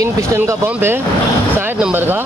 तीन पिस्टन का पंप है साठ नंबर का।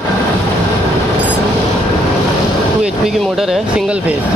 टू एच की मोटर है सिंगल फ़ेज़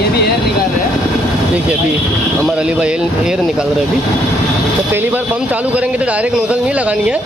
ये भी एयर निकाल रहा है? देखिए अभी हमारा अली भाई एयर निकाल रहे हैं अभी। तो पहली बार पंप चालू करेंगे तो डायरेक्ट नोजल नहीं लगानी है।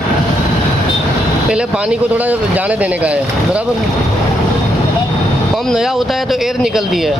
पहले पानी को थोड़ा जाने देने का है बराबर पंप नया होता है तो एयर निकलती है।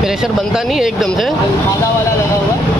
प्रेशर बनता नहीं है एकदम से। सादा वाला लगा हुआ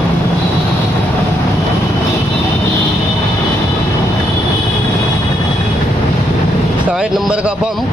साठ नंबर का pump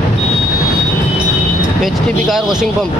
H T car washing pump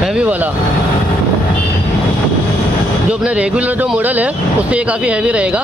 heavy वाला। जो अपने रेगुलर जो मॉडल है, उससे ये काफ़ी हैवी रहेगा।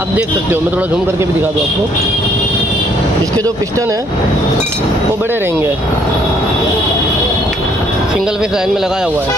आप देख सकते हो, मैं थोड़ा झूम करके भी दिखा दूँ आपको। इसके जो पिस्टन है, वो बड़े रहेंगे। सिंगल फेस लाइन में लगाया हुआ है।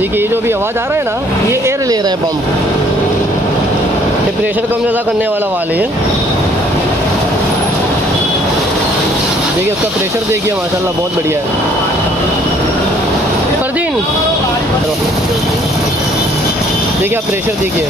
देखिए, ये जो भी आवाज़ आ रहा है ना, ये एयर ले रहा है पंप ये प्रेशर कम ज़्यादा करने वाला वाले है। देखिए, उसका प्रेशर देखिए, माशाल्लाह, बहुत बढ़िया है। फरदीन। देखिए, आप प्रेशर देखिए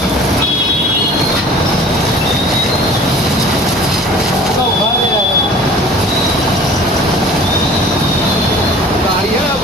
गाड़ी है अब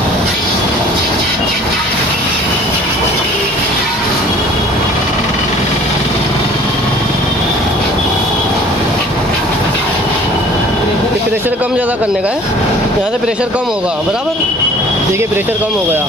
ये प्रेशर कम ज़्यादा करने का है। यहाँ से प्रेशर कम होगा, बराबर? देखिए प्रेशर कम हो गया।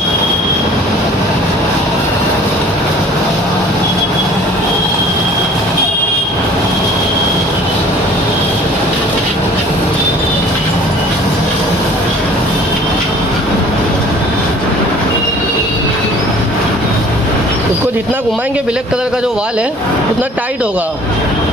उसको जितना घुमाएँगे ब्लैक कलर का जो वाल है, उतना टाइट होगा।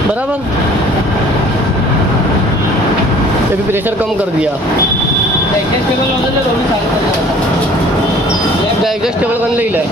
बराबर? ये भी प्रेशर कम कर दिया। एडजस्टेबल होता है दोनों साइड कर लेफ़्ट एडजस्टेबल करने ही ले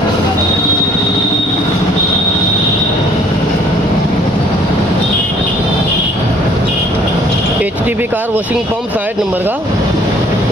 एचटीपी कार वॉशिंग पंप साठ नंबर का।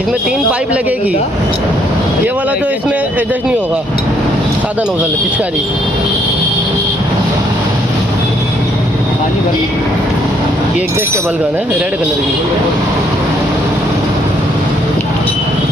इसमें तीन पाइप लगेगी। ये वाला तो इसमें एडजस्ट नहीं होगा। सादा नोजल है पिचकारी। पानी एडजस्टेबल गन है रेड कलर की।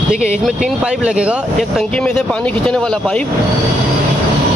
देखिए, इसमें तीन पाइप लगेगा। एक टंकी में से पानी खींचने वाला पाइप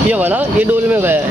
ये वाला, ये डोल में गया है।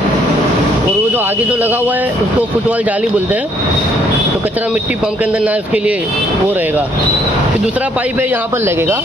और वो जो आगे जो लगा हुआ है, उसको फुटबॉल जाली बोलते हैं। तो कचरा मिट्टी पंप के अंदर ना इसके लिए वो रहेगा। फिर दूसरा पाइप है, यहाँ पर लगेगा।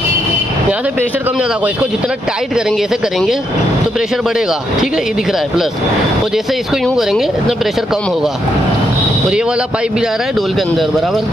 यहाँ से प्रेशर कम ज़्यादा होगा। इसको जितना टाइट करेंगे, ऐसे करेंगे तो प्रेशर बढ़ेगा। ठीक है, ये दिख रहा है प्लस और जैसे इसको यूँ करेंगे, इतना प्रेशर कम होगा। और ये वाला पाइप भी जा रहा है डोल के अंदर, बराबर?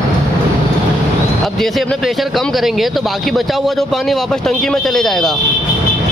अब जैसे अपने प्रेशर कम करेंगे तो बाकी बचा हुआ जो पानी वापस टंकी में चले जाएगा।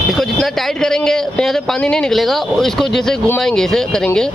इसको जितना टाइट करेंगे तो यहाँ से पानी नहीं निकलेगा, और इसको जैसे घुमाएँगे, ऐसे करेंगे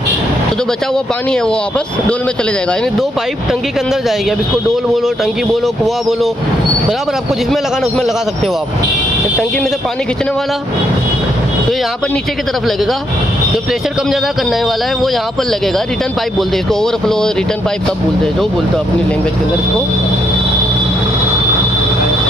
तो जो बचा हुआ पानी है वो वापस डोल में चले जाएगा। यानी दो पाइप टंकी के अंदर जाएगी। अब इसको डोल बोलो, टंकी बोलो, कुआ बोलो, बराबर आपको जिसमें लगाना उसमें लगा सकते हो आप। टंकी में से पानी खींचने वाला तो यहाँ पर नीचे की तरफ़ लगेगा। जो प्रेशर कम ज़्यादा करने वाला है, वो यहाँ पर लगेगा। रिटर्न पाइप बोलते हैं इसको। ओवरफ्लो रिटर्न पाइप सब बोलते हैं। जो बोलते हो अपनी लैंग्वेज के अंदर इसको।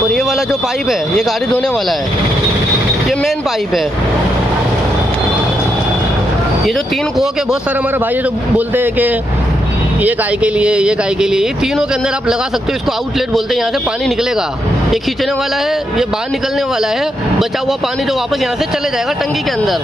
और ये वाला जो पाइप है, ये गाड़ी धोने वाला है। ये मेन पाइप है। ये जो तीन कोक है, बहुत सारे हमारे भाई जो बोलते हैं कि ये गाय के लिए, ये गाय के लिए, ये तीनों के अंदर आप लगा सकते हो। इसको आउटलेट बोलते हैं। यहाँ से पानी निकलेगा। ये खींचने वाला है, ये बाहर निकलने वाला है, बचा हुआ पानी जो वापस यहाँ से चले जाएगा टंकी के अंदर।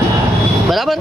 बराबर?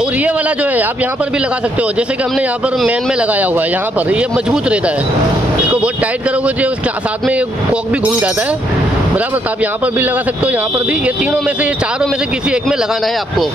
और ये वाला जो है, आप यहाँ पर भी लगा सकते हो, जैसे कि हमने यहाँ पर मेन में लगाया हुआ है, यहाँ पर, ये मज़बूत रहता है। इसको बहुत टाइट करोगे तो उसके साथ में ये कॉक भी घूम जाता है। बराबर? तो आप यहाँ पर भी लगा सकते हो, यहाँ पर भी। ये तीनों में से, ये चारों में से किसी एक में लगाना है आपको।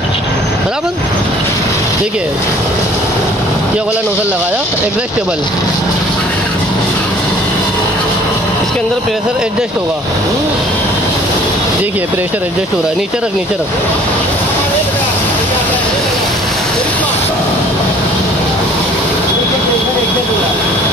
बराबर? ठीक है ये वाला नोजल लगाया एडजस्टेबल इसके अंदर प्रेशर एडजस्ट होगा। देखिए प्रेशर एडजस्ट हो रहा है। नीचे रख नीचे रख।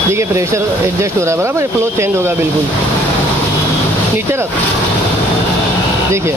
देखिए प्रेशर एडजस्ट हो रहा है, बराबर? फ्लो चेंज होगा, बिल्कुल। नीचे रख। देखिए।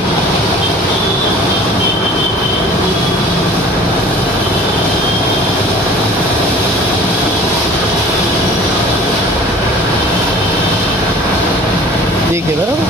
देखिए बराबर?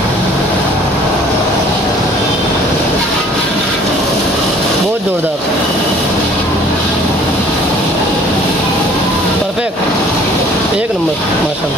बहुत जोरदार। परफेक्ट एक नंबर माशा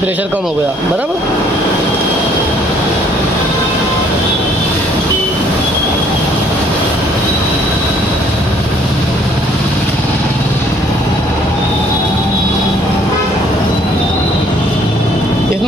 प्रेशर कम हो गया। बराबर?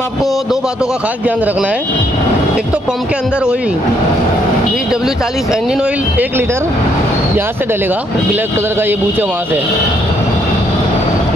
आपको दो बातों का खास ध्यान रखना है। एक तो पंप के अंदर ऑयल जी डब्ल्यू चालीस इंजन ऑयल एक लीटर यहाँ से डलेगा। ब्लैक कलर का ये बूच है वहाँ से।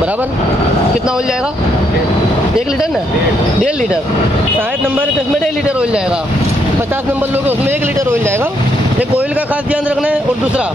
बराबर? कितना ऑयल जाएगा? एक लीटर ना? डेढ़ लीटर साठ नंबर है तो इसमें डेढ़ लीटर ऑयल जाएगा। पचास नंबर लोगे उसमें एक लीटर ऑयल जाएगा। एक ऑयल का खास ध्यान रखना है। और दूसरा,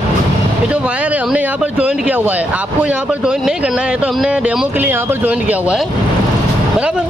ये जो वायर है, हमने यहाँ पर ज्वाइंट किया हुआ है। आपको यहाँ पर ज्वाइंट नहीं करना है तो हमने डेमो के लिए यहाँ पर ज्वाइंट किया हुआ है। बराबर।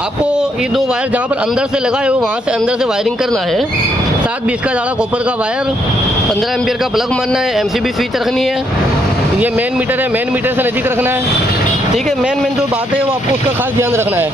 आपको ये दो वायर जहाँ पर अंदर से लगा है, वो वहाँ से अंदर से वायरिंग करना है। सात बीस का जाड़ा कॉपर का वायर पंद्रह एम्पियर का प्लग मारना है एमसीबी स्विच रखनी है। ये मेन मीटर है मेन मीटर से नज़दीक रखना है। ठीक है मेन मेन जो बात है, वो आपको उसका खास ध्यान रखना है।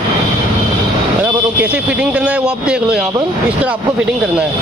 बराबर, वो कैसे फिटिंग करना है, वो आप देख लो यहाँ पर। इस तरह आपको फिटिंग करना है।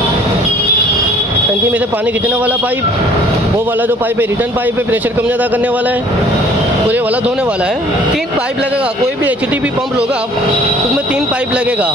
टंकी में से पानी खींचने वाला पाइप वो वाला जो पाइप है रिटर्न पाइप है प्रेशर कम ज़्यादा करने वाला है। और ये वाला धोने वाला है। तीन पाइप लगेगा, कोई भी एचडीपी पंप लोगा आप उसमें तीन पाइप लगेगा।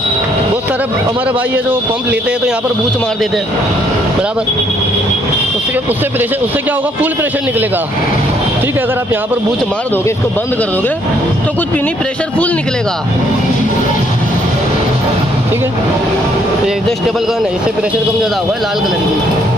बहुत सारे हमारे भाई है जो पंप लेते हैं तो यहाँ पर बूच मार देते हैं। बराबर? उससे उससे प्रेशर उससे क्या होगा? फुल प्रेशर निकलेगा। ठीक है, अगर आप यहाँ पर बूच मार दोगे, इसको बंद कर दोगे तो कुछ भी नहीं प्रेशर फुल निकलेगा। ठीक है? तो एडजस्टेबल गन है, इससे प्रेशर कम ज़्यादा होगा, लाल कलर की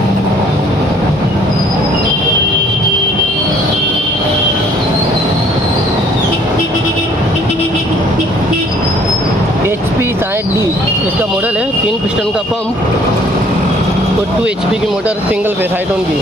एच पी साठ डी, इसका मॉडल है, तीन पिस्टन का पंप और टू एच की मोटर सिंगल फेस हाईटोन की।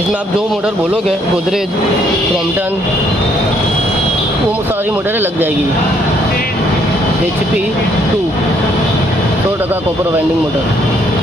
इसमें आप जो मोटर बोलोगे गोदरेज क्रॉम्पटन वो सारी मोटरें लग जाएगी। एच पी टू सौ टका कॉपर वाइंडिंग मोटर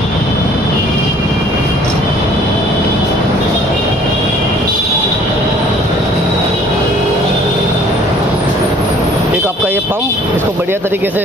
ये पंप इसको बढ़िया तरीके से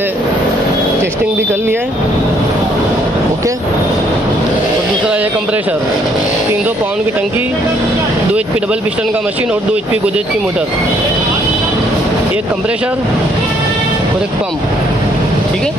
टेस्टिंग भी कर लिया है। ओके और दूसरा ये कंप्रेशर 300 पाउंड की टंकी, दो एच डबल पिस्टन का मशीन और दो एच पी गोदरेज की मोटर एक कंप्रेशर और एक पंप ठीक है?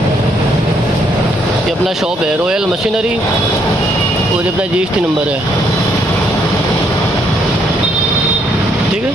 ये अपना शॉप है रॉयल मशीनरी और ये अपना जीएसटी नंबर है। ठीक है?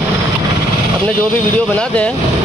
अपने जो भी वीडियो बनाते हैं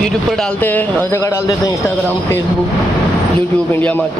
यूट्यूब पर डालते हैं, हर जगह डाल देते हैं Instagram Facebook YouTube India mart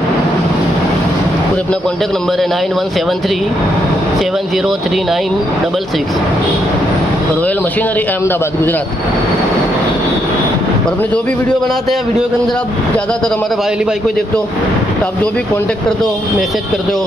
और अपना कॉन्टैक्ट नंबर है nine one seven three seven zero three nine double six royal machinery Ahmedabad Gujarat और अपने जो भी वीडियो बनाते हैं वीडियो के अंदर आप ज़्यादातर हमारे भाई, अली भाई को ही देखते हो। तो आप जो भी कांटेक्ट करते हो मैसेज करते हो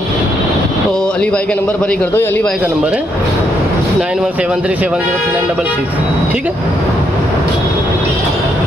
तो अली भाई के नंबर पर ही कर दो ये अली भाई का नंबर है। Nine one seven three seven zero three nine double six ठीक है?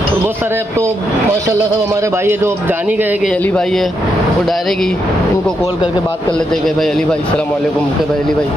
और बहुत सारे अब तो माशाल्लाह सब हमारे भाई है जो अब जान ही गए कि अली भाई है, वो डायरेक्ट ही उनको कॉल करके बात कर लेते हैं कि भाई अली भाई सलाम वालेकुम के भाई अली भाई,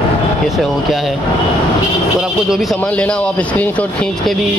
कैसे हो, क्या है? और आपको जो भी सामान लेना हो, आप स्क्रीनशॉट खींच के भी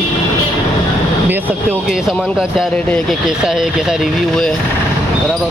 भेज सकते हो कि ये सामान का क्या रेट है, कि कैसा है, कैसा रिव्यू है। बराबर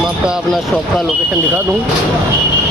मैं आपका अपना शॉप का लोकेशन दिखा दूँ।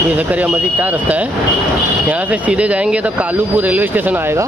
ये जकरिया मस्जिद चार रास्ता है। यहाँ से सीधे जाएँगे तो कालूपुर रेलवे स्टेशन आएगा।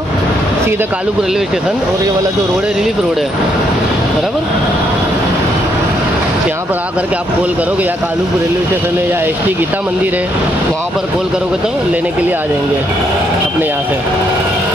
सीधे कालूपुर रेलवे स्टेशन और ये वाला जो रोड है, रिलीफ रोड है। बराबर? यहाँ पर आकर के आप कॉल करोगे, या कालूपुर रेलवे स्टेशन है, या एस टी गीता मंदिर है, वहाँ पर कॉल करोगे तो लेने के लिए आ जाएँगे। अपने यहाँ से।